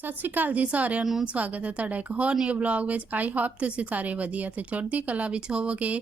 ਸਤਿ ਸ਼੍ਰੀ ਅਕਾਲ ਜੀ ਸਾਰਿਆਂ ਨੂੰ, ਸਵਾਗਤ ਹੈ ਤੁਹਾਡਾ ਇੱਕ ਹੋਰ ਨਿਊ ਵਲੌਗ ਵਿੱਚ। ਆਈ ਹੋਪ ਤੁਸੀਂ ਸਾਰੇ ਵਧੀਆ ਤੇ ਚੜ੍ਹਦੀ ਕਲਾ ਵਿੱਚ ਹੋਵੋਗੇ।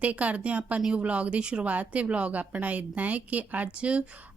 ਤੇ ਕਰਦੇ ਹਾਂ ਆਪਾਂ ਨਿਊ ਵਲੌਗ ਦੀ ਸ਼ੁਰੂਆਤ ਤੇ ਵਲੌਗ ਆਪਣਾ ਇਦਾਂ ਹੈ ਕਿ ਅੱਜ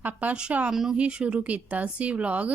ਆਪਾਂ ਸ਼ਾਮ ਨੂੰ ਹੀ ਸ਼ੁਰੂ ਕੀਤਾ ਸੀ ਵਲੌਗ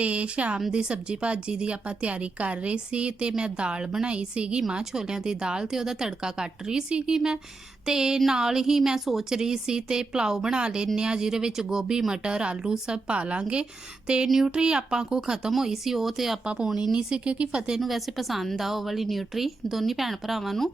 ਤੇ ਸ਼ਾਮ ਦੀ ਸਬਜੀ ਭਾਜੀ ਦੀ ਆਪਾਂ ਤਿਆਰੀ ਕਰ ਰਹੇ ਸੀ ਤੇ ਮੈਂ ਦਾਲ ਬਣਾਈ ਸੀਗੀ, ਮਾਂ ਛੋਲਿਆਂ ਦੀ ਦਾਲ ਤੇ ਉਹਦਾ ਤੜਕਾ ਕੱਟ ਰਹੀ ਸੀਗੀ ਮੈਂ। ਤੇ ਨਾਲ ਹੀ ਮੈਂ ਸੋਚ ਰਹੀ ਸੀ ਤੇ ਪਲਾਉ ਬਣਾ ਲੈਨੇ ਆ ਜਿਹਦੇ ਵਿੱਚ ਗੋਭੀ, ਮਟਰ, ਆਲੂ ਸਭ ਪਾ ਲਾਂਗੇ। ਤੇ ਨਿਊਟਰੀ ਆਪਾਂ ਕੋ ਖਤਮ ਹੋਈ ਸੀ, ਉਹ ਤੇ ਆਪਾਂ ਪਾਉਣੀ ਨਹੀਂ ਸੀ ਕਿਉਂਕਿ ਫਤਿਹ ਨੂੰ ਵੈਸੇ ਪਸੰਦ ਆ ਉਹ ਵਾਲੀ ਨਿਊਟਰੀ, ਦੋਨੀ ਭੈਣ ਭਰਾਵਾਂ ਨੂੰ।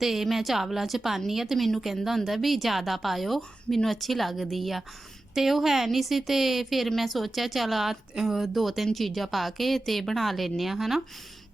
ਤੇ ਮੈਂ ਚਾਵਲਾਂ 'ਚ ਪਾਨੀ ਆ ਤੇ ਮੈਨੂੰ ਕਹਿੰਦਾ ਹੁੰਦਾ ਵੀ ਜ਼ਿਆਦਾ ਪਾਇਓ, ਮੈਨੂੰ ਅੱਛੀ ਲੱਗਦੀ ਆ। ਤੇ ਉਹ ਹੈ ਨਹੀਂ ਸੀ ਤੇ ਫਿਰ ਮੈਂ ਸੋਚਿਆ ਚਲ ਆ ਦੋ ਤਿੰਨ ਚੀਜ਼ਾਂ ਪਾ ਕੇ ਤੇ ਬਣਾ ਲੈਨੇ ਆ ਹਨਾ।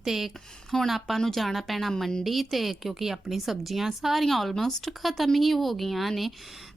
ਤੇ ਹੁਣ ਆਪਾਂ ਨੂੰ ਜਾਣਾ ਪੈਣਾ ਮੰਡੀ ਤੇ ਕਿਉਂਕਿ ਆਪਣੀ ਸਬਜ਼ੀਆਂ ਸਾਰੀਆਂ ਆਲਮੋਸਟ ਖਤਮ ਹੀ ਹੋ ਗਈਆਂ ਨੇ।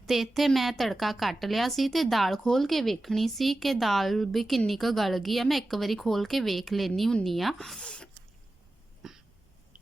ਤੇ ਇੱਥੇ ਮੈਂ ਤੜਕਾ ਕੱਟ ਲਿਆ ਸੀ ਤੇ ਦਾਲ ਖੋਲ ਕੇ ਵੇਖਣੀ ਸੀ ਕਿ ਦਾਲ ਵੀ ਕਿੰਨੀ ਕੁ ਗਲ ਗਈ ਆ। ਮੈਂ ਇੱਕ ਵਾਰੀ ਖੋਲ ਕੇ ਵੇਖ ਲੈਣੀ ਹੁੰਨੀ ਆ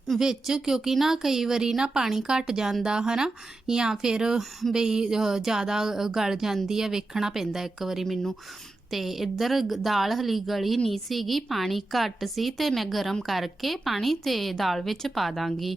ਵਿੱਚ, ਕਿਉਂਕਿ ਨਾ ਕਈ ਵਾਰੀ ਨਾ ਪਾਣੀ ਘਟ ਜਾਂਦਾ, ਹਨਾ? ਜਾਂ ਫਿਰ ਬਈ ਜ਼ਿਆਦਾ ਗਲ ਜਾਂਦੀ ਹੈ ਵੇਖਣਾ ਪੈਂਦਾ ਇੱਕ ਵਾਰੀ ਮੈਨੂੰ। ਤੇ ਇੱਧਰ ਦਾਲ ਹਲੀ ਗਲੀ ਨਹੀਂ ਸੀਗੀ, ਪਾਣੀ ਘੱਟ ਸੀ, ਤੇ ਮੈਂ ਗਰਮ ਕਰਕੇ ਪਾਣੀ ਤੇ ਦਾਲ ਵਿੱਚ ਪਾ ਦਾਂਗੀ।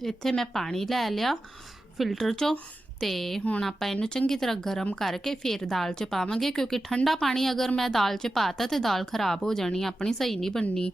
ਇੱਥੇ ਮੈਂ ਪਾਣੀ ਲੈ ਲਿਆ ਫਿਲਟਰ ਚੋਂ, ਤੇ ਹੁਣ ਆਪਾਂ ਇਹਨੂੰ ਚੰਗੀ ਤਰ੍ਹਾਂ ਗਰਮ ਕਰਕੇ ਫਿਰ ਦਾਲ 'ਚ ਪਾਵਾਂਗੇ, ਕਿਉਂਕਿ ਠੰਡਾ ਪਾਣੀ ਅਗਰ ਮੈਂ ਦਾਲ 'ਚ ਪਾਤਾ ਤੇ ਦਾਲ ਖਰਾਬ ਹੋ ਜਾਣੀ, ਆਪਣੀ ਸਹੀ ਨਹੀਂ ਬਣਨੀ।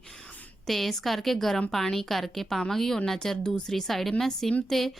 ਤੇ ਇਸ ਕਰਕੇ ਗਰਮ ਪਾਣੀ ਕਰਕੇ ਪਾਵਾਂਗੀ। ਉਹਨਾਂ ਚਿਰ ਦੂਸਰੀ ਸਾਈਡ ਮੈਂ ਸਿਮ ਤੇ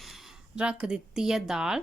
ਰੱਖ ਦਿੱਤੀ ਹੈ ਦਾਲ।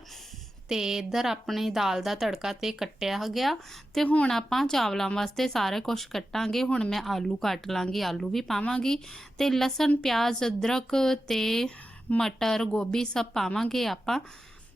ਤੇ ਇੱਧਰ ਆਪਣੀ ਦਾਲ ਦਾ ਤੜਕਾ ਤੇ ਕੱਟਿਆ ਗਿਆ। ਤੇ ਹੁਣ ਆਪਾਂ ਚਾਵਲਾਂ ਵਾਸਤੇ ਸਾਰੇ ਕੁਝ ਕੱਟਾਂਗੇ। ਹੁਣ ਮੈਂ ਆਲੂ ਕੱਟ ਲਾਂਗੀ, ਆਲੂ ਵੀ ਪਾਵਾਂਗੀ। ਤੇ ਲਸਣ, ਪਿਆਜ਼, ਅਦਰਕ ਤੇ ਮਟਰ, ਗੋਭੀ ਸਭ ਪਾਵਾਂਗੇ ਆਪਾਂ।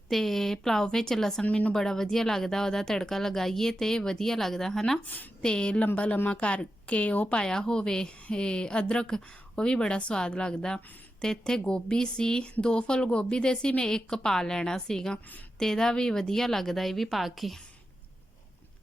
ਤੇ ਪਲਾਉ ਵਿੱਚ ਲਸਣ ਮੈਨੂੰ ਬੜਾ ਵਧੀਆ ਲੱਗਦਾ, ਉਹਦਾ ਤੜਕਾ ਲਗਾਈਏ ਤੇ ਵਧੀਆ ਲੱਗਦਾ, ਹਨਾ? ਤੇ ਲੰਬਾ ਲੰਮਾ ਕਰਕੇ ਉਹ ਪਾਇਆ ਹੋਵੇ, ਇਹ ਅਦਰਕ, ਉਹ ਵੀ ਬੜਾ ਸਵਾਦ ਲੱਗਦਾ। ਤੇ ਇੱਥੇ ਗੋਭੀ ਸੀ, ਦੋ ਫੁੱਲ ਗੋਭੀ ਦੇ ਸੀ, ਮੈਂ ਇੱਕ ਪਾ ਲੈਣਾ ਸੀਗਾ। ਤੇ ਇਹਦਾ ਵੀ ਵਧੀਆ ਲੱਗਦਾ, ਇਹ ਵੀ ਪਾ ਕੇ।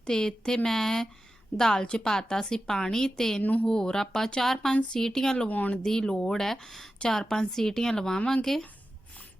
ਤੇ ਇੱਥੇ ਮੈਂ ਦਾਲ 'ਚ ਪਾਤਾ ਸੀ ਪਾਣੀ, ਤੇ ਇਹਨੂੰ ਹੋਰ ਆਪਾਂ 4-5 ਸੀਟੀਆਂ ਲਵਾਉਣ ਦੀ ਲੋੜ ਹੈ। 4-5 ਸੀਟੀਆਂ ਲਵਾਵਾਂਗੇ।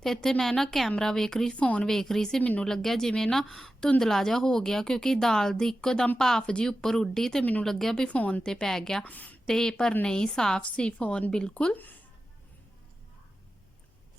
ਤੇ ਇੱਥੇ ਮੈਂ ਨਾ ਕੈਮਰਾ ਵੇਖ ਰਹੀ ਫੋਨ ਵੇਖ ਰਹੀ ਸੀ, ਮੈਨੂੰ ਲੱਗਿਆ ਜਿਵੇਂ ਨਾ ਧੁੰਦਲਾ ਜਾ ਹੋ ਗਿਆ, ਕਿਉਂਕਿ ਦਾਲ ਦੀ ਇੱਕਦਮ ਭਾਫ ਜੀ ਉੱਪਰ ਉੱਡੀ ਤੇ ਮੈਨੂੰ ਲੱਗਿਆ ਵੀ ਫੋਨ ਤੇ ਪੈ ਗਿਆ। ਤੇ ਪਰ ਨਹੀਂ, ਸਾਫ਼ ਸੀ ਫੋਨ ਬਿਲਕੁਲ।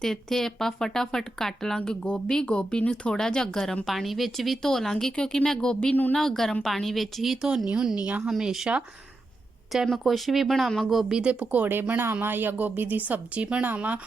ਤੇ ਇੱਥੇ ਆਪਾਂ ਫਟਾਫਟ ਕੱਟ ਲਾਂਗੇ ਗੋਭੀ। ਗੋਭੀ ਨੂੰ ਥੋੜਾ ਜਿਹਾ ਗਰਮ ਪਾਣੀ ਵਿੱਚ ਵੀ ਧੋ ਲਾਂਗੇ, ਕਿਉਂਕਿ ਮੈਂ ਗੋਭੀ ਨੂੰ ਨਾ ਗਰਮ ਪਾਣੀ ਵਿੱਚ ਹੀ ਧੋਨੀ ਹੁੰਨੀ ਆ ਹਮੇਸ਼ਾ। ਚਾਹੇ ਮੈਂ ਕੁਝ ਵੀ ਬਣਾਵਾਂ, ਗੋਭੀ ਦੇ ਪਕੌੜੇ ਬਣਾਵਾਂ ਜਾਂ ਗੋਭੀ ਦੀ ਸਬਜ਼ੀ ਬਣਾਵਾਂ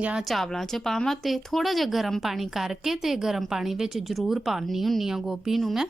ਜਾਂ ਚਾਵਲਾਂ 'ਚ ਪਾਵਾਂ ਤੇ ਥੋੜਾ ਜਿਹਾ ਗਰਮ ਪਾਣੀ ਕਰਕੇ ਤੇ ਗਰਮ ਪਾਣੀ ਵਿੱਚ ਜ਼ਰੂਰ ਪਾਣੀ ਹੁੰਨੀ ਆ ਗੋਭੀ ਨੂੰ ਮੈਂ।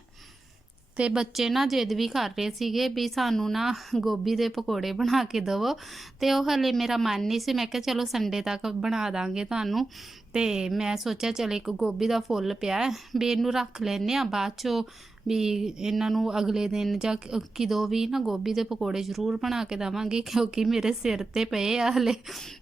ਤੇ ਬੱਚੇ ਨਾ ਜਿੱਦ ਵੀ ਕਰ ਰਹੇ ਸੀਗੇ ਵੀ ਸਾਨੂੰ ਨਾ ਗੋਭੀ ਦੇ ਪਕੌੜੇ ਬਣਾ ਕੇ ਦਿਵੋ। ਤੇ ਉਹ ਹਲੇ ਮੇਰਾ ਮਨ ਨਹੀਂ ਸੀ। ਮੈਂ ਕਿਹਾ ਚਲੋ ਸੰਡੇ ਤੱਕ ਬਣਾ ਦਾਂਗੇ ਤੁਹਾਨੂੰ। ਤੇ ਮੈਂ ਸੋਚਿਆ ਚਲ ਇੱਕ ਗੋਭੀ ਦਾ ਫੁੱਲ ਪਿਆ ਵੀ ਇਹਨੂੰ ਰੱਖ ਲੈਨੇ ਆ ਬਾਅਦ ਚੋਂ ਵੀ ਇਹਨਾਂ ਨੂੰ ਅਗਲੇ ਦਿਨ ਜਾਂ ਕਿਦੋਂ ਵੀ ਨਾ ਗੋਭੀ ਦੇ ਪਕੌੜੇ ਜ਼ਰੂਰ ਬਣਾ ਕੇ ਦੇਵਾਂਗੇ। ਕਿਉਂਕਿ ਮੇਰੇ ਸਿਰ ਤੇ ਪਏ ਆ ਹਲੇ।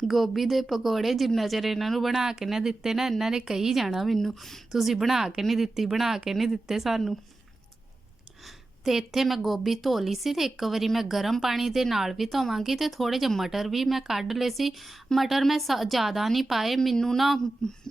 ਗੋਭੀ ਦੇ ਪਕੌੜੇ ਜਿੰਨਾ ਚਿਰ ਇਹਨਾਂ ਨੂੰ ਬਣਾ ਕੇ ਨਾ ਦਿੱਤੇ ਨਾ, ਇਹਨਾਂ ਨੇ ਕਹੀ ਜਾਣਾ ਮੈਨੂੰ, ਤੁਸੀਂ ਬਣਾ ਕੇ ਨਹੀਂ ਦਿੱਤੀ, ਬਣਾ ਕੇ ਨਹੀਂ ਦਿੱਤੇ ਸਾਨੂੰ। ਤੇ ਇੱਥੇ ਮੈਂ ਗੋਭੀ ਧੋ ਲਈ ਸੀ ਤੇ ਇੱਕ ਵਾਰੀ ਮੈਂ ਗਰਮ ਪਾਣੀ ਦੇ ਨਾਲ ਵੀ ਧੋਵਾਂਗੀ ਤੇ ਥੋੜੇ ਜਿਹੇ ਮਟਰ ਵੀ ਮੈਂ ਕੱਢ ਲਏ ਸੀ। ਮਟਰ ਮੈਂ ਸ- ਜ਼ਿਆਦਾ ਨਹੀਂ ਪਾਏ, ਮੈਨੂੰ ਨਾ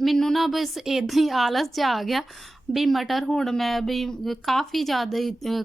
ਮੈਨੂੰ ਨਾ ਬਸ ਇਦਾਂ ਹੀ ਆਲਸ ਜਿਹਾ ਆ ਗਿਆ ਵੀ ਮਟਰ ਹੁਣ ਮੈਂ ਵੀ ਕਾਫੀ ਜ਼ਿਆਦਾ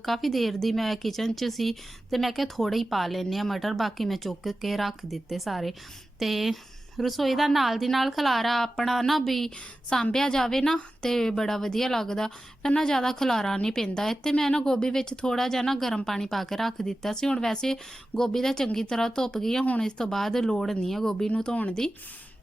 ਕਾਫੀ ਦੇਰ ਦੀ ਮੈਂ ਕਿਚਨ 'ਚ ਸੀ ਤੇ ਮੈਂ ਕਿਹਾ ਥੋੜੇ ਹੀ ਪਾ ਲੈਨੇ ਆ ਮਟਰ, ਬਾਕੀ ਮੈਂ ਚੁੱਕ ਕੇ ਰੱਖ ਦਿੱਤੇ ਸਾਰੇ। ਤੇ ਰਸੋਈ ਦਾ ਨਾਲ ਦੀ ਨਾਲ ਖਲਾਰਾ ਆਪਣਾ ਨਾ ਵੀ ਸਾਂਭਿਆ ਜਾਵੇ ਨਾ, ਤੇ ਬੜਾ ਵਧੀਆ ਲੱਗਦਾ। ਫਿਰ ਨਾ ਜ਼ਿਆਦਾ ਖਲਾਰਾ ਨਹੀਂ ਪੈਂਦਾ। ਇੱਥੇ ਮੈਂ ਨਾ ਗੋਭੀ ਵਿੱਚ ਥੋੜਾ ਜਿਹਾ ਨਾ ਗਰਮ ਪਾਣੀ ਪਾ ਕੇ ਰੱਖ ਦਿੱਤਾ ਸੀ। ਹੁਣ ਵੈਸੇ ਗੋਭੀ ਦਾ ਚੰਗੀ ਤਰ੍ਹਾਂ ਧੁੱਪ ਗਈ ਆ, ਹੁਣ ਇਸ ਤੋਂ ਬਾਅਦ ਲੋੜ ਨਹੀਂ ਆ ਗੋਭੀ ਨੂੰ ਧੋਣ ਦੀ।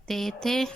ਤੇ ਇੱਥੇ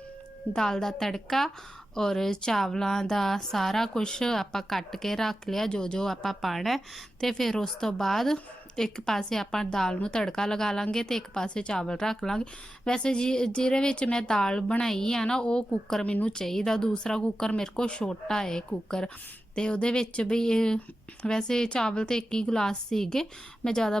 ਦਾਲ ਦਾ ਤੜਕਾ ਔਰ ਚਾਵਲਾਂ ਦਾ ਸਾਰਾ ਕੁਝ ਆਪਾਂ ਕੱਟ ਕੇ ਰੱਖ ਲਿਆ, ਜੋ ਜੋ ਆਪਾਂ ਪਾਣਾ ਹੈ। ਤੇ ਫਿਰ ਉਸ ਤੋਂ ਬਾਅਦ ਇੱਕ ਪਾਸੇ ਆਪਾਂ ਦਾਲ ਨੂੰ ਤੜਕਾ ਲਗਾ ਲਾਂਗੇ ਤੇ ਇੱਕ ਪਾਸੇ ਚਾਵਲ ਰੱਖ ਲਾਂਗੇ। ਵੈਸੇ ਜੀ, ਜਿਹਦੇ ਵਿੱਚ ਮੈਂ ਦਾਲ ਬਣਾਈ ਆ ਨਾ, ਉਹ ਕੁੱਕਰ ਮੈਨੂੰ ਚਾਹੀਦਾ। ਦੂਸਰਾ ਕੁੱਕਰ ਮੇਰੇ ਕੋਲ ਛੋਟਾ ਹੈ ਕੁੱਕਰ। ਤੇ ਉਹਦੇ ਵਿੱਚ ਵੀ ਵੈਸੇ ਚਾਵਲ ਤੇ ਇੱਕ ਹੀ ਗਲਾਸ ਸੀਗੇ। ਮੈਂ ਜ਼ਿਆਦਾ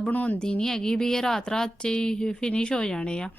ਬਣਾਉਂਦੀ ਨਹੀਂ ਹੈਗੀ ਵੀ ਇਹ ਰਾਤ ਰਾਤ 'ਚ ਹੀ ਫਿਨਿਸ਼ ਹੋ ਜਾਣੇ ਆ।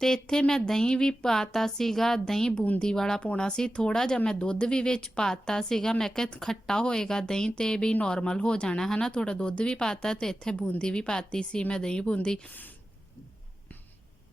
ਤੇ ਇੱਥੇ ਮੈਂ ਦਹੀਂ ਵੀ ਪਾਤਾ ਸੀਗਾ, ਦਹੀਂ ਬੂੰਦੀ ਵਾਲਾ ਪਾਉਣਾ ਸੀ। ਥੋੜਾ ਜਿਹਾ ਮੈਂ ਦੁੱਧ ਵੀ ਵਿੱਚ ਪਾਤਾ ਸੀਗਾ। ਮੈਂ ਕਿਹਾ ਖੱਟਾ ਹੋਏਗਾ ਦਹੀਂ ਤੇ ਵੀ ਨਾਰਮਲ ਹੋ ਜਾਣਾ, ਹਨਾ? ਥੋੜਾ ਦੁੱਧ ਵੀ ਪਾਤਾ ਤੇ ਇੱਥੇ ਬੂੰਦੀ ਵੀ ਪਾਤੀ ਸੀ ਮੈਂ, ਦਹੀਂ ਬੂੰਦੀ।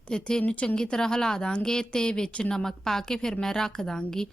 ਤੇ ਇੱਥੇ ਇਹਨੂੰ ਚੰਗੀ ਤਰ੍ਹਾਂ ਹਿਲਾ ਦਾਂਗੇ ਤੇ ਵਿੱਚ ਨਮਕ ਪਾ ਕੇ ਫਿਰ ਮੈਂ ਰੱਖ ਦਾਂਗੀ।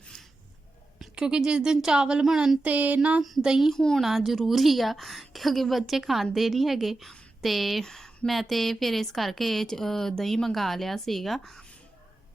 ਕਿਉਂਕਿ ਜਿਸ ਦਿਨ ਚਾਵਲ ਬਣਨ ਤੇ ਨਾ ਦਹੀਂ ਹੋਣਾ ਜ਼ਰੂਰੀ ਆ, ਕਿਉਂਕਿ ਬੱਚੇ ਖਾਂਦੇ ਨਹੀਂ ਹੈਗੇ। ਤੇ ਮੈਂ ਤੇ ਫਿਰ ਇਸ ਕਰਕੇ ਦਹੀਂ ਮੰਗਾ ਲਿਆ ਸੀਗਾ।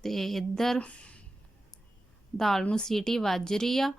ਤੇ ਇੱਧਰ ਦਾਲ ਨੂੰ ਸੀਟੀ ਵੱਜ ਰਹੀ ਆ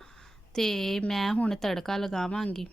ਤੇ ਮੈਂ ਹੁਣ ਤੜਕਾ ਲਗਾਵਾਂਗੀ।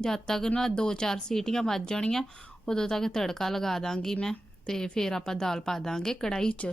ਜਦ ਤੱਕ ਨਾ ਦੋ ਚਾਰ ਸੀਟੀਆਂ ਵੱਜ ਜਾਣੀਆਂ, ਉਦੋਂ ਤੱਕ ਤੜਕਾ ਲਗਾ ਦਾਂਗੀ ਮੈਂ ਤੇ ਫਿਰ ਆਪਾਂ ਦਾਲ ਪਾ ਦਾਂਗੇ ਕੜਾਈ 'ਚ।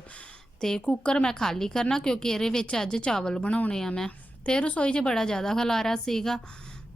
ਤੇ ਕੁੱਕਰ ਮੈਂ ਖਾਲੀ ਕਰਨਾ ਕਿਉਂਕਿ ਇਹਦੇ ਵਿੱਚ ਅੱਜ ਚਾਵਲ ਬਣਾਉਣੇ ਆ ਮੈਂ। ਤੇ ਰਸੋਈ 'ਚ ਬੜਾ ਜ਼ਿਆਦਾ ਖਲਾਰਾ ਸੀਗਾ।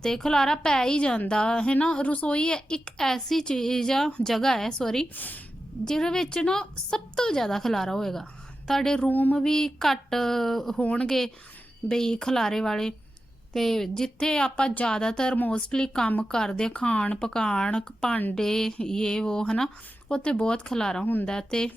ਤੇ ਖਲਾਰਾ ਪੈ ਹੀ ਜਾਂਦਾ ਹੈ ਨਾ। ਰਸੋਈ ਇੱਕ ਐਸੀ ਚੀਜ਼ ਆ, ਜਗ੍ਹਾ ਹੈ ਸੌਰੀ ਜਿਹਦੇ ਵਿੱਚ ਨਾ ਸਭ ਤੋਂ ਜ਼ਿਆਦਾ ਖਲਾਰਾ ਹੋਏਗਾ। ਤੁਹਾਡੇ ਰੂਮ ਵੀ ਘੱਟ ਹੋਣਗੇ ਬਈ ਖਲਾਰੇ ਵਾਲੇ। ਤੇ ਜਿੱਥੇ ਆਪਾਂ ਜ਼ਿਆਦਾਤਰ ਮੋਸਟਲੀ ਕੰਮ ਕਰਦੇ, ਖਾਣ, ਪਕਾਣ, ਭਾਂਡੇ ਇਹ ਉਹ ਹਨਾ, ਉੱਥੇ ਬਹੁਤ ਖਲਾਰਾ ਹੁੰਦਾ ਤੇ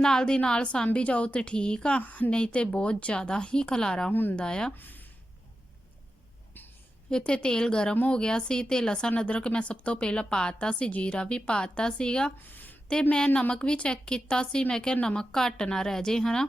ਨਾਲ ਦੀ ਨਾਲ ਸਾਂਭੀ ਜਾਓ ਤੇ ਠੀਕ ਆ, ਨਹੀਂ ਤੇ ਬਹੁਤ ਜ਼ਿਆਦਾ ਹੀ ਖਲਾਰਾ ਹੁੰਦਾ ਆ। ਇੱਥੇ ਤੇਲ ਗਰਮ ਹੋ ਗਿਆ ਸੀ ਤੇ ਲਸਣ, ਅਦਰਕ ਮੈਂ ਸਭ ਤੋਂ ਪਹਿਲਾਂ ਪਾਤਾ ਸੀ, ਜੀਰਾ ਵੀ ਪਾਤਾ ਸੀਗਾ ਤੇ ਮੈਂ ਨਮਕ ਵੀ ਚੈੱਕ ਕੀਤਾ ਸੀ, ਮੈਂ ਕਿਹਾ ਨਮਕ ਘੱਟ ਨਾ ਰਹਿ ਜੇ ਹਨਾ।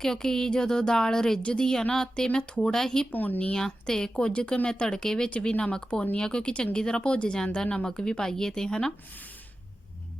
ਕਿਉਂਕਿ ਜਦੋਂ ਦਾਲ ਰਿੱਝਦੀ ਆ ਨਾ ਤੇ ਮੈਂ ਥੋੜਾ ਹੀ ਪਾਉਣੀ ਆ ਤੇ ਕੁਝ ਕੁ ਮੈਂ ਤੜਕੇ ਵਿੱਚ ਵੀ ਨਮਕ ਪਾਉਣੀ ਆ ਕਿਉਂਕਿ ਚੰਗੀ ਤਰ੍ਹਾਂ ਭੁੱਜ ਜਾਂਦਾ ਨਮਕ ਵੀ ਪਾਈਏ ਤੇ ਹਨਾ।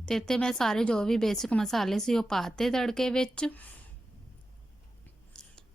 ਤੇ ਤੇ ਮੈਂ ਸਾਰੇ ਜੋ ਵੀ ਬੇਸਿਕ ਮਸਾਲੇ ਸੀ ਉਹ ਪਾਤੇ ਤੜਕੇ ਵਿੱਚ।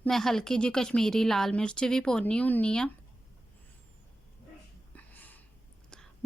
ਮੈਂ ਹਲਕੀ ਜਿਹੀ ਕਸ਼ਮੀਰੀ ਲਾਲ ਮਿਰਚ ਵੀ ਪਾਉਣੀ ਹੁੰਨੀ ਆ।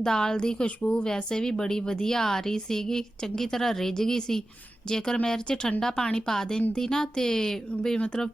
ਦਾਲ ਦੀ ਖੁਸ਼ਬੂ ਵੈਸੇ ਵੀ ਬੜੀ ਵਧੀਆ ਆ ਰਹੀ ਸੀਗੀ, ਚੰਗੀ ਤਰ੍ਹਾਂ ਰਿੱਝ ਗਈ ਸੀ। ਜੇਕਰ ਮੈਂ ਇਹ 'ਚ ਠੰਡਾ ਪਾਣੀ ਪਾ ਦਿੰਦੀ ਨਾ ਤੇ ਵੀ ਮਤਲਬ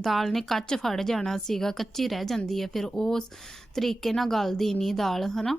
ਦਾਲ ਨੇ ਕੱਚ ਫੜ ਜਾਣਾ ਸੀਗਾ, ਕੱਚੀ ਰਹਿ ਜਾਂਦੀ ਹੈ, ਫਿਰ ਉਸ ਤਰੀਕੇ ਨਾਲ ਗਲਦੀ ਨਹੀਂ ਦਾਲ, ਹਨਾ?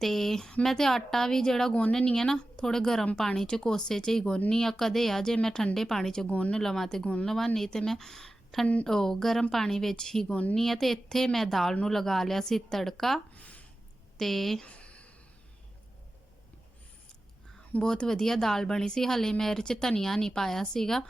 ਤੇ ਮੈਂ ਤੇ ਆਟਾ ਵੀ ਜਿਹੜਾ ਗੁੰਨਣੀ ਆ ਨਾ ਥੋੜੇ ਗਰਮ ਪਾਣੀ 'ਚ ਕੋਸੇ 'ਚ ਹੀ ਗੁੰਨਣੀ ਆ, ਕਦੇ ਆ ਜੇ ਮੈਂ ਠੰਡੇ ਪਾਣੀ 'ਚ ਗੁੰਨ ਲਵਾਂ ਤੇ ਗੁੰਨ ਲਵਾਂ, ਨਹੀਂ ਤੇ ਮੈਂ ਠੰਡ, ਉਹ ਗਰਮ ਪਾਣੀ ਵਿੱਚ ਹੀ ਗੁੰਨਣੀ ਆ ਤੇ ਇੱਥੇ ਮੈਂ ਦਾਲ ਨੂੰ ਲਗਾ ਲਿਆ ਸੀ ਤੜਕਾ। ਤੇ ਬਹੁਤ ਵਧੀਆ ਦਾਲ ਬਣੀ ਸੀ। ਹਲੇ ਮੈਂ ਇਹਦੇ 'ਚ ਧਨੀਆ ਨਹੀਂ ਪਾਇਆ ਸੀਗਾ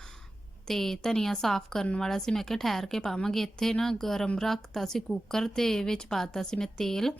ਤੇ ਧਨੀਆ ਸਾਫ਼ ਕਰਨ ਵਾਲਾ ਸੀ। ਮੈਂ ਕਿਹਾ ਠਹਿਰ ਕੇ ਪਾਵਾਂਗੇ। ਇੱਥੇ ਨਾ ਗਰਮ ਰੱਖਤਾ ਸੀ ਕੁੱਕਰ ਤੇ ਵਿੱਚ ਪਾਤਾ ਸੀ ਮੈਂ ਤੇਲ।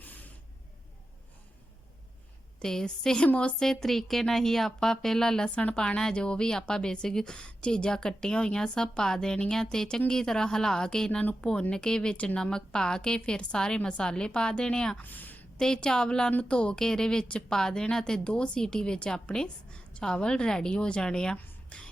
ਤੇ ਸੇਮ ਉਸੇ ਤਰੀਕੇ ਨਾਲ ਹੀ ਆਪਾਂ ਪਹਿਲਾਂ ਲਸਣ ਪਾਣਾ ਜੋ ਵੀ ਆਪਾਂ ਬੇਸਿਕ ਚੀਜ਼ਾਂ ਕੱਟੀਆਂ ਹੋਈਆਂ ਸਭ ਪਾ ਦੇਣੀਆਂ ਤੇ ਚੰਗੀ ਤਰ੍ਹਾਂ ਹਿਲਾ ਕੇ ਇਹਨਾਂ ਨੂੰ ਭੁੰਨ ਕੇ ਵਿੱਚ ਨਮਕ ਪਾ ਕੇ ਫਿਰ ਸਾਰੇ ਮਸਾਲੇ ਪਾ ਦੇਣੇ ਆ। ਤੇ ਚਾਵਲਾਂ ਨੂੰ ਧੋ ਕੇ ਇਹਦੇ ਵਿੱਚ ਪਾ ਦੇਣਾ ਤੇ ਦੋ ਸੀਟੀ ਵਿੱਚ ਆਪਣੇ ਚਾਵਲ ਰੈਡੀ ਹੋ ਜਾਣੇ ਆ।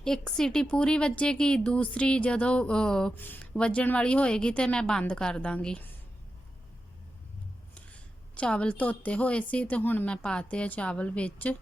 ਇੱਕ ਸੀਟੀ ਪੂਰੀ ਵੱਜੇਗੀ ਦੂਸਰੀ ਜਦੋਂ ਅਹ, ਵੱਜਣ ਵਾਲੀ ਹੋਏਗੀ ਤੇ ਮੈਂ ਬੰਦ ਕਰ ਦਾਂਗੀ। ਚਾਵਲ ਧੋਤੇ ਹੋਏ ਸੀ ਤੇ ਹੁਣ ਮੈਂ ਪਾਤੇ ਆ ਚਾਵਲ ਵਿੱਚ।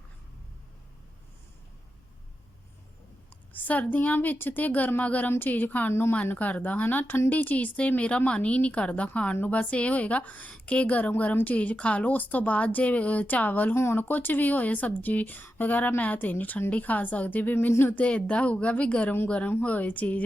ਸਰਦੀਆਂ ਵਿੱਚ ਤੇ ਗਰਮਾ ਗਰਮ ਚੀਜ਼ ਖਾਣ ਨੂੰ ਮਨ ਕਰਦਾ, ਹਨਾ? ਠੰਡੀ ਚੀਜ਼ ਤੇ ਮੇਰਾ ਮਨ ਹੀ ਨਹੀਂ ਕਰਦਾ ਖਾਣ ਨੂੰ। ਬਸ ਇਹ ਹੋਏਗਾ ਕਿ ਗਰਮ ਗਰਮ ਚੀਜ਼ ਖਾ ਲਓ। ਉਸ ਤੋਂ ਬਾਅਦ ਜੇ ਚਾਵਲ ਹੋਣ ਕੁਝ ਵੀ ਹੋਏ, ਸਬਜ਼ੀ ਵਗੈਰਾ, ਮੈਂ ਤੇ ਨਹੀਂ ਠੰਡੀ ਖਾ ਸਕਦੀ ਵੀ ਮੈਨੂੰ ਤੇ ਇਦਾਂ ਹੋਊਗਾ ਵੀ ਗਰਮ ਗਰਮ ਹੋਏ ਚੀਜ਼।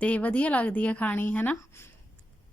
ਤੇ ਵਧੀਆ ਲੱਗਦੀ ਹੈ ਖਾਣੀ, ਹਨਾ?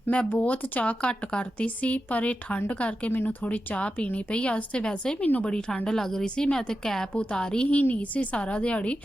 ਮੈਂ ਬਹੁਤ ਚਾਹ ਘੱਟ ਕਰਤੀ ਸੀ, ਪਰ ਇਹ ਠੰਡ ਕਰਕੇ ਮੈਨੂੰ ਥੋੜੀ ਚਾਹ ਪੀਣੀ ਪਈ। ਅੱਜ ਤੇ ਵੈਸੇ ਮੈਨੂੰ ਬੜੀ ਠੰਡ ਲੱਗ ਰਹੀ ਸੀ। ਮੈਂ ਤੇ ਕੈਪ ਉਤਾਰੀ ਹੀ ਨਹੀਂ ਸੀ ਸਾਰਾ ਦਿਹਾੜੀ।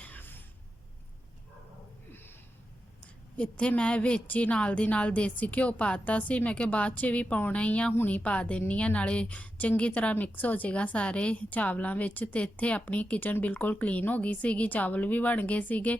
ਇੱਥੇ ਮੈਂ ਵਿੱਚ ਹੀ ਨਾਲ ਦੀ ਨਾਲ ਦੇਸੀ ਘਿਓ ਪਾਤਾ ਸੀ। ਮੈਂ ਕਿਹਾ ਬਾਅਦ 'ਚ ਵੀ ਪਾਉਣਾ ਹੀ ਆ, ਹੁਣੀ ਪਾ ਦਿੰਨੀ ਆ, ਨਾਲੇ ਚੰਗੀ ਤਰ੍ਹਾਂ ਮਿਕਸ ਹੋ ਜਾਏਗਾ ਸਾਰੇ ਚਾਵਲਾਂ ਵਿੱਚ। ਤੇ ਇੱਥੇ ਆਪਣੀ ਕਿਚਨ ਬਿਲਕੁਲ ਕਲੀਨ ਹੋ ਗਈ ਸੀਗੀ, ਚਾਵਲ ਵੀ ਬਣ ਗਏ ਸੀਗੇ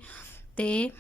ਤੇ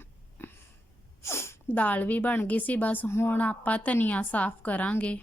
ਦਾਲ ਵੀ ਬਣ ਗਈ ਸੀ। ਬਸ ਹੁਣ ਆਪਾਂ ਧਨੀਆ ਸਾਫ਼ ਕਰਾਂਗੇ।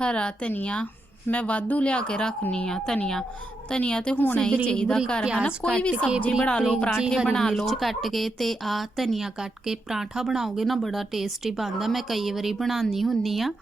ਹਰਾ ਧਨੀਆ, ਮੈਂ ਵਾਧੂ ਲਿਆ ਕੇ ਰੱਖਨੀ ਆ ਧਨੀਆ। ਧਨੀਆ ਤੇ ਹੋਣਾ ਹੀ ਚਾਹੀਦਾ ਘਰ ਹਨਾ? ਕੋਈ ਵੀ ਸਬਜ਼ੀ ਬਣਾ ਲਓ ਪਰਾਂਠੇ ਬਣਾ ਲਓ। ਕੱਟ ਕੇ ਤੇ ਆ ਧਨੀਆ ਕੱਟ ਕੇ ਪਰਾਂਠਾ ਬਣਾਓਗੇ ਨਾ ਬੜਾ ਟੇਸਟੀ ਬਣਦਾ। ਮੈਂ ਕਈ ਵਾਰੀ ਬਣਾਉਣੀ ਹੁੰਨੀ ਆ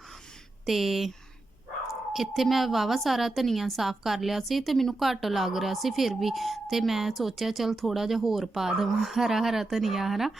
ਤੇ ਇੱਥੇ ਮੈਂ ਵਾਵਾ ਸਾਰਾ ਧਨੀਆ ਸਾਫ਼ ਕਰ ਲਿਆ ਸੀ ਤੇ ਮੈਨੂੰ ਘੱਟ ਲੱਗ ਰਿਹਾ ਸੀ ਫਿਰ ਵੀ। ਤੇ ਮੈਂ ਸੋਚਿਆ, ਚਲ ਥੋੜਾ ਜਿਹਾ ਹੋਰ ਪਾ ਦੇਵਾਂ ਹਰਾ ਹਰਾ ਧਨੀਆ, ਹਨਾ?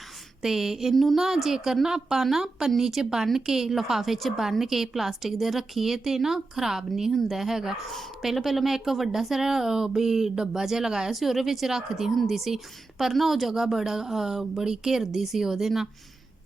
ਤੇ ਇਹਨੂੰ ਨਾ ਜੇਕਰ ਨਾ ਆਪਾਂ ਨਾ ਪੰਨੀ 'ਚ ਬੰਨ ਕੇ, ਲਿਫਾਫੇ 'ਚ ਬੰਨ ਕੇ ਪਲਾਸਟਿਕ ਦੇ ਰੱਖੀਏ ਤੇ ਨਾ ਖਰਾਬ ਨਹੀਂ ਹੁੰਦਾ ਹੈਗਾ। ਪਹਿਲਾਂ ਪਹਿਲਾਂ ਮੈਂ ਇੱਕ ਵੱਡਾ ਸਾਰਾ ਵੀ ਡੱਬਾ ਜਿਹਾ ਲਗਾਇਆ ਸੀ, ਉਹਦੇ ਵਿੱਚ ਰੱਖਦੀ ਹੁੰਦੀ ਸੀ। ਪਰ ਨਾ ਉਹ ਜਗ੍ਹਾ ਬੜਾ ਬੜੀ ਘੇਰਦੀ ਸੀ ਉਹਦੇ ਨਾਲ।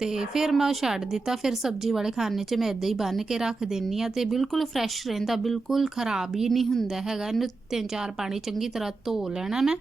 ਤੇ ਫਿਰ ਮੈਂ ਉਹ ਛੱਡ ਦਿੱਤਾ, ਫਿਰ ਸਬਜ਼ੀ ਵਾਲੇ ਖਾਨੇ 'ਚ ਮੈਂ ਇਦਾਂ ਹੀ ਬੰਨ ਕੇ ਰੱਖ ਦਿੰਨੀ ਆ ਤੇ ਬਿਲਕੁਲ ਫਰੈਸ਼ ਰਹਿੰਦਾ, ਬਿਲਕੁਲ ਖਰਾਬ ਹੀ ਨਹੀਂ ਹੁੰਦਾ ਹੈਗਾ। ਇਹਨੂੰ ਤਿੰਨ ਚਾਰ ਪਾਣੀ ਚੰਗੀ ਤਰ੍ਹਾਂ ਧੋ ਲੈਣਾ ਮੈਂ,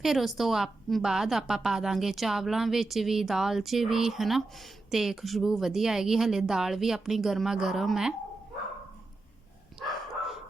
ਫਿਰ ਉਸ ਤੋਂ ਆਪ- ਬਾਅਦ ਆਪਾਂ ਪਾ ਦਾਂਗੇ ਚਾਵਲਾਂ ਵਿੱਚ ਵੀ, ਦਾਲ 'ਚ ਵੀ, ਹਨਾ? ਤੇ ਖੁਸ਼ਬੂ ਵਧੀਆ ਆਏਗੀ, ਹਲੇ ਦਾਲ ਵੀ ਆਪਣੀ ਗਰਮਾ ਗਰਮ ਹੈ।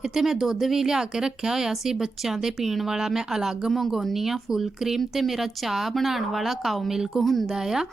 ਇੱਥੇ ਮੈਂ ਦੁੱਧ ਵੀ ਲਿਆ ਕੇ ਰੱਖਿਆ ਹੋਇਆ ਸੀ, ਬੱਚਿਆਂ ਦੇ ਪੀਣ ਵਾਲਾ ਮੈਂ ਅਲੱਗ ਮੰਗਾਉਣੀ ਆ ਫੁੱਲ ਕਰੀਮ ਤੇ ਮੇਰਾ ਚਾਹ ਬਣਾਉਣ ਵਾਲਾ ਕਾਓ ਮਿਲਕ ਹੁੰਦਾ ਆ।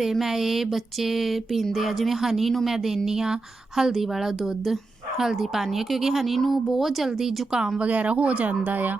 ਤੇ ਮੈਂ ਇਹ ਬੱਚੇ ਪੀਂਦੇ ਆ, ਜਿਵੇਂ ਹਨੀ ਨੂੰ ਮੈਂ ਦਿੰਨੀ ਆ, ਹਲਦੀ ਵਾਲਾ ਦੁੱਧ, ਹਲਦੀ ਪਾਣੀ ਆ, ਕਿਉਂਕਿ ਹਨੀ ਨੂੰ ਬਹੁਤ ਜਲਦੀ ਜ਼ੁਕਾਮ ਵਗੈਰਾ ਹੋ ਜਾਂਦਾ ਆ।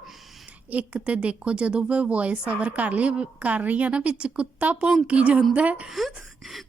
ਇੱਕ ਤੇ ਦੇਖੋ ਜਦੋਂ ਮੈਂ ਵੌਇਸ ਓਵਰ ਕਰ ਲਈ, ਕਰ ਰਹੀ ਆ ਨਾ ਵਿੱਚ, ਕੁੱਤਾ ਭੌਂਕੀ ਜਾਂਦਾ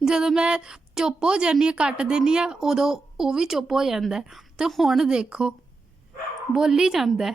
ਜਦੋਂ ਮੈਂ ਚੁੱਪ ਹੋ ਜਾਂਦੀ ਆ, ਕੱਟ ਦਿੰਦੀ ਆ, ਉਦੋਂ ਉਹ ਵੀ ਚੁੱਪ ਹੋ ਜਾਂਦਾ ਹੈ। ਤੇ ਹੁਣ ਦੇਖੋ, ਬੋਲੀ ਜਾਂਦਾ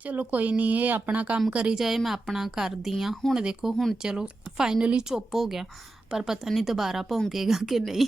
ਚਲੋ ਕੋਈ ਨਹੀਂ ਇਹ ਆਪਣਾ ਕੰਮ ਕਰੀ ਜਾਏ, ਮੈਂ ਆਪਣਾ ਕਰਦੀ ਆ। ਹੁਣ ਦੇਖੋ, ਹੁਣ ਚਲੋ ਫਾਈਨਲੀ ਚੁੱਪ ਹੋ ਗਿਆ। ਪਰ ਪਤਾ ਨਹੀਂ ਦੁਬਾਰਾ ਭੌਂਕੇਗਾ ਕਿ ਨਹੀਂ।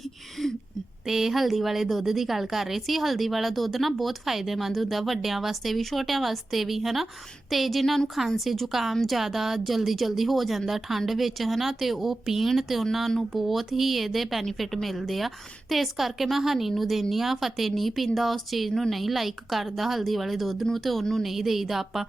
ਤੇ ਹਲਦੀ ਵਾਲੇ ਦੁੱਧ ਦੀ ਗੱਲ ਕਰ ਰਹੇ ਸੀ। ਹਲਦੀ ਵਾਲਾ ਦੁੱਧ ਨਾ ਬਹੁਤ ਫਾਇਦੇਮੰਦ ਹੁੰਦਾ, ਵੱਡਿਆਂ ਵਾਸਤੇ ਵੀ, ਛੋਟਿਆਂ ਵਾਸਤੇ ਵੀ, ਹਨਾ? ਤੇ ਜਿਨ੍ਹਾਂ ਨੂੰ ਖਾਂਸੀ ਜ਼ੁਕਾਮ ਜ਼ਿਆਦਾ ਜਲਦੀ ਜਲਦੀ ਹੋ ਜਾਂਦਾ ਠੰਡ ਵਿੱਚ, ਹਨਾ, ਤੇ ਉਹ ਪੀਣ ਤੇ ਉਹਨਾਂ ਨੂੰ ਬਹੁਤ ਹੀ ਇਹਦੇ ਬੈਨੀਫਿਟ ਮਿਲਦੇ ਆ। ਤੇ ਇਸ ਕਰਕੇ ਮੈਂ ਹਨੀ ਨੂੰ ਦੇਨੀ ਆ, ਫਤਿਹ ਨਹੀਂ ਪੀਂਦਾ, ਉਸ ਚੀਜ਼ ਨੂੰ ਨਹੀਂ ਲਾਈਕ ਕਰਦਾ ਹਲਦੀ ਵਾਲੇ ਦੁੱਧ ਨੂੰ ਤੇ ਉਹਨੂੰ ਨਹੀਂ ਦੇਈਦਾ ਆਪਾਂ।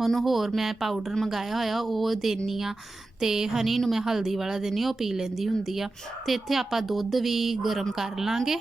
ਉਹਨੂੰ ਹੋਰ ਮੈਂ ਪਾਊਡਰ ਮੰਗਾਇਆ ਹੋਇਆ, ਉਹ ਦੇਨੀ ਆ। ਤੇ ਹਨੀ ਨੂੰ ਮੈਂ ਹਲਦੀ ਵਾਲਾ ਦੇਨੀ ਉਹ ਪੀ ਲੈਂਦੀ ਹੁੰਦੀ ਆ। ਤੇ ਇੱਥੇ ਆਪਾਂ ਦੁੱਧ ਵੀ ਗਰਮ ਕਰ ਲਾਂਗੇ।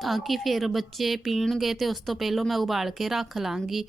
ਤਾਂ ਕਿ ਫਿਰ ਬੱਚੇ ਪੀਣਗੇ ਤੇ ਉਸ ਤੋਂ ਪਹਿਲਾਂ ਮੈਂ ਉਬਾਲ ਕੇ ਰੱਖ ਲਾਂਗੀ।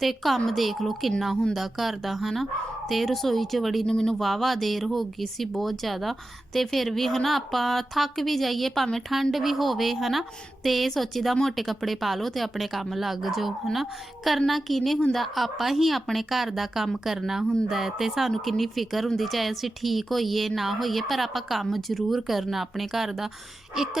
ਤੇ ਕੰਮ ਦੇਖ ਲਓ ਕਿੰਨਾ ਹੁੰਦਾ ਘਰ ਦਾ, ਹਨਾ? ਤੇ ਰਸੋਈ 'ਚ ਵੜੀ ਨੂੰ ਮੈਨੂੰ ਵਾਵਾ ਦੇਰ ਹੋ ਗਈ ਸੀ ਬਹੁਤ ਜ਼ਿਆਦਾ। ਤੇ ਫਿਰ ਵੀ, ਹਨਾ, ਆਪਾਂ ਥੱਕ ਵੀ ਜਾਈਏ, ਭਾਵੇਂ ਠੰਡ ਵੀ ਹੋਵੇ, ਹਨਾ? ਤੇ ਇਹ ਸੋਚੀਦਾ ਮੋਟੇ ਕੱਪੜੇ ਪਾ ਲਓ ਤੇ ਆਪਣੇ ਕੰਮ ਲੱਗ ਜਾਓ, ਹਨਾ? ਕਰਨਾ ਕਿਨੇ ਹੁੰਦਾ? ਆਪਾਂ ਹੀ ਆਪਣੇ ਘਰ ਦਾ ਕੰਮ ਕਰਨਾ ਹੁੰਦਾ ਹੈ ਤੇ ਸਾਨੂੰ ਕਿੰਨੀ ਫਿਕਰ ਹੁੰਦੀ, ਚਾਹੇ ਅਸੀਂ ਠੀਕ ਹੋਈਏ, ਨਾ ਹੋਈਏ, ਪਰ ਆਪਾਂ ਕੰਮ ਜ਼ਰੂਰ ਕਰਨਾ ਆਪਣੇ ਘਰ ਦਾ। ਇੱਕ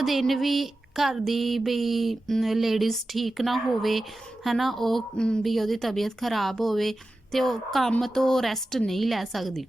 ਦਿਨ ਵੀ ਘਰ ਦੀ ਵੀ ਲੇਡੀਜ਼ ਠੀਕ ਨਾ ਹੋਵੇ, ਹਨਾ, ਉਹ ਵੀ ਉਹਦੀ ਤਬੀਅਤ ਖਰਾਬ ਹੋਵੇ, ਤੇ ਉਹ ਕੰਮ ਤੋਂ ਰੈਸਟ ਨਹੀਂ ਲੈ ਸਕਦੀ।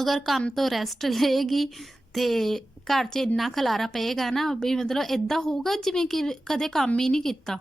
ਅਗਰ ਕੰਮ ਤੋਂ ਰੈਸਟ ਲਏਗੀ, ਤੇ ਘਰ 'ਚ ਇੰਨਾ ਖਲਾਰਾ ਪਏਗਾ ਨਾ, ਵੀ ਮਤਲਬ ਇਦਾਂ ਹੋਊਗਾ ਜਿਵੇਂ ਕਿ ਕਦੇ ਕੰਮ ਹੀ ਨਹੀਂ ਕੀਤਾ।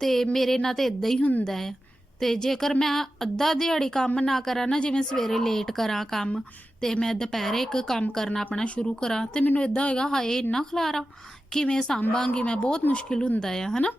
ਤੇ ਮੇਰੇ ਨਾਲ ਤੇ ਇਦਾਂ ਹੀ ਹੁੰਦਾ ਹੈ। ਤੇ ਜੇਕਰ ਮੈਂ ਅੱਧਾ ਦਿਹਾੜੀ ਕੰਮ ਨਾ ਕਰਾਂ ਨਾ, ਜਿਵੇਂ ਸਵੇਰੇ ਲੇਟ ਕਰਾਂ ਕੰਮ ਤੇ ਮੈਂ ਦੁਪਹਿਰੇ ਇੱਕ ਕੰਮ ਕਰਨਾ ਆਪਣਾ ਸ਼ੁਰੂ ਕਰਾਂ ਤੇ ਮੈਨੂੰ ਇਦਾਂ ਹੋਏਗਾ, ਹਾਏ, ਇੰਨਾ ਖਲਾਰਾ, ਕਿਵੇਂ ਸੰਭਾਂਗੀ ਮੈਂ, ਬਹੁਤ ਮੁਸ਼ਕਿਲ ਹੁੰਦਾ ਆ, ਹਨਾ?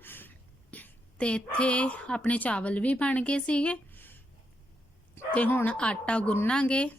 ਤੇ ਇੱਥੇ ਆਪਣੇ ਚਾਵਲ ਵੀ ਬਣ ਗਏ ਸੀਗੇ ਤੇ ਹੁਣ ਆਟਾ ਗੁੰਨਾਂਗੇ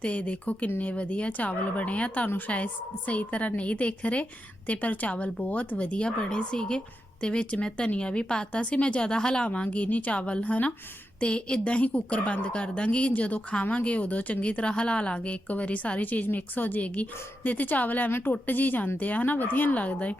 ਤੇ ਦੇਖੋ ਕਿੰਨੇ ਵਧੀਆ ਚਾਵਲ ਬਣੇ ਆ, ਤੁਹਾਨੂੰ ਸ਼ਾਇਦ ਸਹੀ ਤਰ੍ਹਾਂ ਨਹੀਂ ਦੇਖ ਰਹੇ, ਤੇ ਪਰ ਚਾਵਲ ਬਹੁਤ ਵਧੀਆ ਬਣੇ ਸੀਗੇ ਤੇ ਵਿੱਚ ਮੈਂ ਧਨੀਆ ਵੀ ਪਾਤਾ ਸੀ, ਮੈਂ ਜ਼ਿਆਦਾ ਹਲਾਵਾਂਗੀ ਨਹੀਂ ਚਾਵਲ, ਹਨਾ? ਤੇ ਇਦਾਂ ਹੀ ਕੁੱਕਰ ਬੰਦ ਕਰ ਦਾਂਗੀ। ਜਦੋਂ ਖਾਵਾਂਗੇ ਉਦੋਂ ਚੰਗੀ ਤਰ੍ਹਾਂ ਹਿਲਾ ਲਾਂਗੇ ਇੱਕ ਵਾਰੀ ਸਾਰੀ ਚੀਜ਼ ਮਿਕਸ ਹੋ ਜਾਏਗੀ। ਨਹੀਂ ਤੇ ਚਾਵਲ ਐਵੇਂ ਟੁੱਟ ਜੀ ਜਾਂਦੇ ਆ, ਹਨਾ? ਵਧੀਆ ਨਹੀਂ ਲੱਗਦਾ ਏ।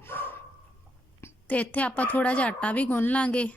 ਤੇ ਇੱਥੇ ਆਪਾਂ ਥੋੜਾ ਜਿਹਾ ਆਟਾ ਵੀ ਗੁੰਨ ਲਾਂਗੇ।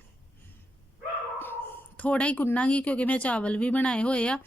ਥੋੜਾ ਹੀ ਗੁੰਨਾਂਗੀ ਕਿਉਂਕਿ ਮੈਂ ਚਾਵਲ ਵੀ ਬਣਾਏ ਹੋਏ ਆ।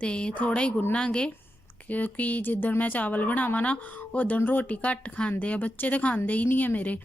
ਤੇ ਥੋੜਾ ਹੀ ਗੁੰਨਾਂਗੇ। ਕਿਉਂਕਿ ਜਿੱਦਣ ਮੈਂ ਚਾਵਲ ਬਣਾਵਾਂ ਨਾ ਉਦੋਂ ਰੋਟੀ ਘੱਟ ਖਾਂਦੇ ਆ। ਬੱਚੇ ਤਾਂ ਖਾਂਦੇ ਹੀ ਨਹੀਂ ਆ ਮੇਰੇ।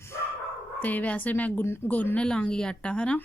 ਤੇ ਵੈਸੇ ਮੈਂ ਗੁੰਨ ਗੁੰਨ ਲਾਂਗੀ ਆਟਾ, ਹਨਾ?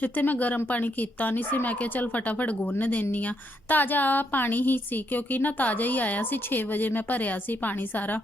ਜਿੱਥੇ ਮੈਂ ਗਰਮ ਪਾਣੀ ਕੀਤਾ ਨਹੀਂ ਸੀ, ਮੈਂ ਕਿਹਾ ਚਲ ਫਟਾਫਟ ਗੁੰਨ ਦੇਣੀ ਆ। ਤਾਜ਼ਾ ਪਾਣੀ ਹੀ ਸੀ, ਕਿਉਂਕਿ ਨਾ ਤਾਜ਼ਾ ਹੀ ਆਇਆ ਸੀ 6 ਵਜੇ ਮੈਂ ਭਰਿਆ ਸੀ ਪਾਣੀ ਸਾਰਾ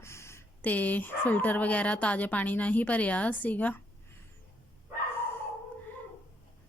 ਤੇ ਫਿਲਟਰ ਵਗੈਰਾ ਤਾਜ਼ੇ ਪਾਣੀ ਨਾਲ ਹੀ ਭਰਿਆ ਸੀਗਾ।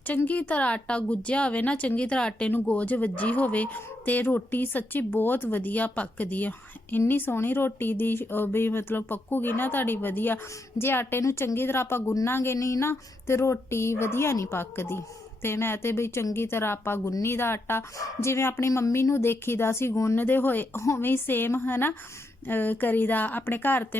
ਚੰਗੀ ਤਰ੍ਹਾਂ ਆਟਾ ਗੁੱਝਿਆ ਹੋਵੇ ਨਾ, ਚੰਗੀ ਤਰ੍ਹਾਂ ਆਟੇ ਨੂੰ ਗੋਝ ਵੱਜੀ ਹੋਵੇ ਤੇ ਰੋਟੀ ਸੱਚੀ ਬਹੁਤ ਵਧੀਆ ਪੱਕਦੀ ਆ। ਇੰਨੀ ਸੋਹਣੀ ਰੋਟੀ ਦੀ ਵੀ ਮਤਲਬ ਪੱਕੂਗੀ ਨਾ ਤੁਹਾਡੀ ਵਧੀਆ। ਜੇ ਆਟੇ ਨੂੰ ਚੰਗੀ ਤਰ੍ਹਾਂ ਆਪਾਂ ਗੁੰਨਾਂਗੇ ਨਹੀਂ ਨਾ, ਤੇ ਰੋਟੀ ਵਧੀਆ ਨਹੀਂ ਪੱਕਦੀ। ਤੇ ਮੈਂ ਤੇ ਵੀ ਚੰਗੀ ਤਰ੍ਹਾਂ ਆਪਾਂ ਗੁੰਨੀ ਦਾ ਆਟਾ, ਜਿਵੇਂ ਆਪਣੀ ਮੰਮੀ ਨੂੰ ਦੇਖੀਦਾ ਸੀ ਗੁੰਨਦੇ ਹੋਏ, ਉਵੇਂ ਹੀ ਸੇਮ ਹਨਾ? ਅਹ, ਕਰੀਦਾ। ਆਪਣੇ ਘਰ ਤੇ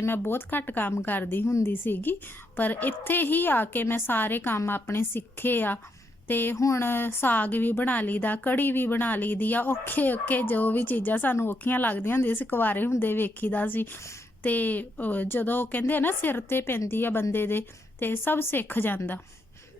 ਮੈਂ ਬਹੁਤ ਘੱਟ ਕੰਮ ਕਰਦੀ ਹੁੰਦੀ ਸੀਗੀ, ਪਰ ਇੱਥੇ ਹੀ ਆ ਕੇ ਮੈਂ ਸਾਰੇ ਕੰਮ ਆਪਣੇ ਸਿੱਖੇ ਆ। ਤੇ ਹੁਣ ਸਾਗ ਵੀ ਬਣਾ ਲਈਦਾ, ਕੜੀ ਵੀ ਬਣਾ ਲਈਦੀ ਆ, ਔਖੇ ਔਖੇ ਜੋ ਵੀ ਚੀਜ਼ਾਂ ਸਾਨੂੰ ਔਖੀਆਂ ਲੱਗਦੀਆਂ ਹੁੰਦੀਆਂ ਸੀ, ਕੁਵਾਰੇ ਹੁੰਦੇ ਵੇਖੀਦਾ ਸੀ। ਤੇ ਜਦੋਂ ਕਹਿੰਦੇ ਆ ਨਾ ਸਿਰ ਤੇ ਪੈਂਦੀ ਆ ਬੰਦੇ ਦੇ, ਤੇ ਸਭ ਸਿੱਖ ਜਾਂਦਾ।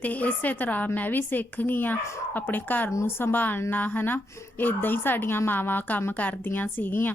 ਤੇ ਇਸੇ ਤਰ੍ਹਾਂ ਮੈਂ ਵੀ ਸਿੱਖ ਗਈ ਆ, ਆਪਣੇ ਘਰ ਨੂੰ ਸੰਭਾਲਣਾ, ਹਨਾ। ਇਦਾਂ ਹੀ ਸਾਡੀਆਂ ਮਾਵਾਂ ਕੰਮ ਕਰਦੀਆਂ ਸੀਗੀਆਂ।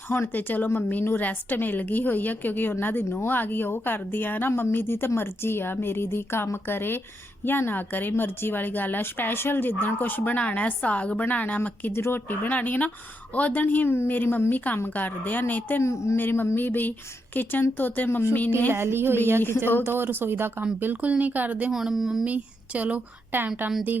ਹੁਣ ਤੇ ਚਲੋ ਮੰਮੀ ਨੂੰ ਰੈਸਟ ਮਿਲ ਗਈ ਹੋਈ ਆ ਕਿਉਂਕਿ ਉਹਨਾਂ ਦੀ ਨੋਹ ਆ ਗਈ ਉਹ ਕਰਦੀ ਆ ਨਾ ਮੰਮੀ ਦੀ ਤਾਂ ਮਰਜ਼ੀ ਆ ਮੇਰੀ ਦੀ ਕੰਮ ਕਰੇ ਜਾਂ ਨਾ ਕਰੇ ਮਰਜ਼ੀ ਵਾਲੀ ਗੱਲ ਆ। ਸਪੈਸ਼ਲ ਜਿੱਦਣ ਕੁਝ ਬਣਾਉਣਾ ਹੈ, ਸਾਗ ਬਣਾਉਣਾ ਹੈ, ਮੱਕੀ ਦੀ ਰੋਟੀ ਬਣਾਣੀ ਹੈ ਨਾ ਉਦੋਂ ਹੀ ਮੇਰੀ ਮੰਮੀ ਕੰਮ ਕਰਦੇ ਆ ਨਹੀਂ ਤੇ ਮੇਰੀ ਮੰਮੀ ਵੀ ਕਿਚਨ ਤੋਂ ਤੇ ਮੰਮੀ ਨੇ ਲੈ ਲਈ ਹੋਈ ਆ ਕਿਚਨ ਤੋਂ ਰਸੋਈ ਦਾ ਕੰਮ ਬਿਲਕੁਲ ਨਹੀਂ ਕਰਦੇ ਹੁਣ ਮੰਮੀ ਚਲੋ ਟਾਈਮ ਟਾਈਮ ਦੀ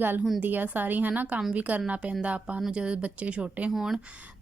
ਗੱਲ ਹੁੰਦੀ ਆ ਸਾਰੀ ਹਨਾ ਕੰਮ ਵੀ ਕਰਨਾ ਪੈਂਦਾ ਆਪਾਂ ਨੂੰ ਜਦੋਂ ਬੱਚੇ ਛੋਟੇ ਹੋਣ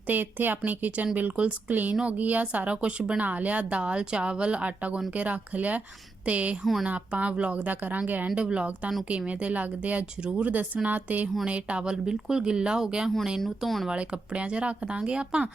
ਤੇ ਇੱਥੇ ਆਪਣੀ ਕਿਚਨ ਬਿਲਕੁਲ ਕਲੀਨ ਹੋ ਗਈ ਆ। ਸਾਰਾ ਕੁਝ ਬਣਾ ਲਿਆ, ਦਾਲ, ਚਾਵਲ, ਆਟਾ ਗੁੰਨ ਕੇ ਰੱਖ ਲਿਆ। ਤੇ ਹੁਣ ਆਪਾਂ ਵਲੌਗ ਦਾ ਕਰਾਂਗੇ ਐਂਡ ਵਲੌਗ ਤੁਹਾਨੂੰ ਕਿਵੇਂ ਦੇ ਲੱਗਦੇ ਆ ਜਰੂਰ ਦੱਸਣਾ। ਤੇ ਹੁਣ ਇਹ ਟਾਵਲ ਬਿਲਕੁਲ ਗਿੱਲਾ ਹੋ ਗਿਆ। ਹੁਣ ਇਹਨੂੰ ਧੋਣ ਵਾਲੇ ਕੱਪੜਿਆਂ 'ਚ ਰੱਖ ਦਾਂਗੇ ਆਪਾਂ।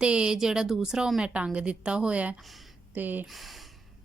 ਤੇ ਜਿਹੜਾ ਦੂਸਰਾ ਉਹ ਮੈਂ ਟੰਗ ਦਿੱਤਾ ਹੋਇਆ। ਹੈ। ਤੇ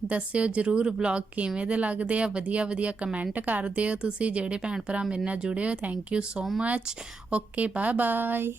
ਦੱਸਿਓ ਜਰੂਰ ਵਲੌਗ ਕਿਵੇਂ ਦੇ ਲੱਗਦੇ ਆ। ਵਧੀਆ ਵਧੀਆ ਕਮੈਂਟ ਕਰ ਦਿਓ ਤੁਸੀਂ। ਜਿਹੜੇ ਭੈਣ ਭਰਾ ਮੇਰੇ ਨਾਲ ਜੁੜੇ ਹੋ thank you so much okay bye bye